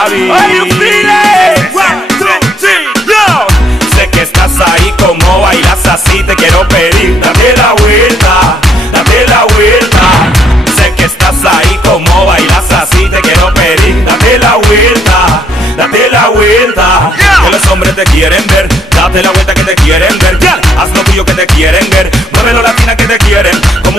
Javi. Are you feeling? One, two, three, yo. Sé que estás ahí, como bailas así, te quiero pedir, date la vuelta, date la vuelta. Sé que estás ahí, como bailas así, te quiero pedir, date la vuelta, date la vuelta. Que los hombres te quieren ver, date la vuelta que te quieren ver. Haz lo tuyo que te quieren ver, muévelo latina que te quieren. Como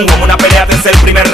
un como una pelea, es el primer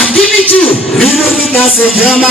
Akimichu. Mi novela se llama.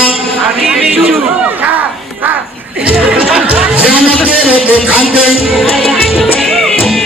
Ya no quiero que canten.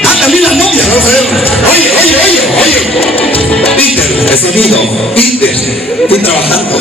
Ah, también la novia, no sé. Oye, oye, oye, oye. Peter, he salido. Peter, estoy trabajando.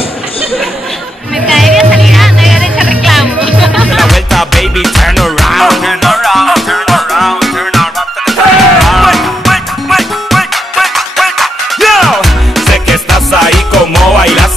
Me caería salir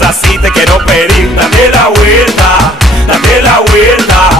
así, te quiero pedir, date la vuelta, date la vuelta.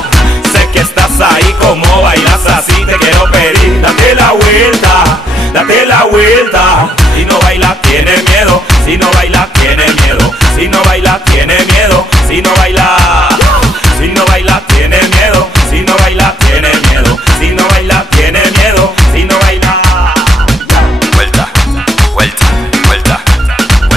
Sé que estás ahí, como bailas así, te quiero pedir, date la vuelta, date la vuelta.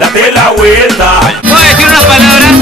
Date la vuelta. ¿Puedo decir unas palabras?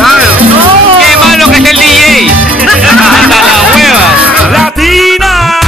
¡Qué malo que es el DJ! ¡Hasta las huevas! Latina.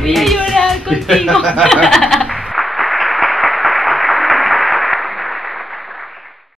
Voy a llorar contigo.